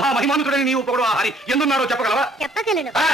ఆ మహిమానుతుడని నీవు పొగడు ఆ హరి ఎందున్నారో చెప్పగలవా? చెప్పగలను. ఆ!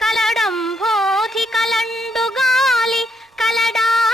కలడంబోధి కలండు గాలి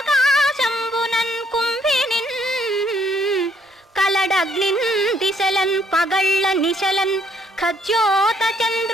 కలడాకాశంబునన్ కుంభినిన్ కలడగ్నిన్ దిశలన్ పగళ్ళ నిశలన్ ఖజ్యోత కలడో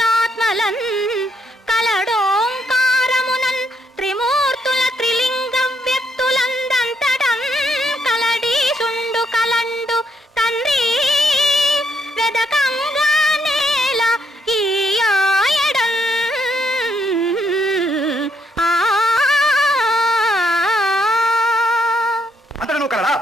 అతడు నువ్వు కలరా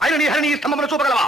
ఆయన నీ హరిని స్తంభమును చూపగలవా?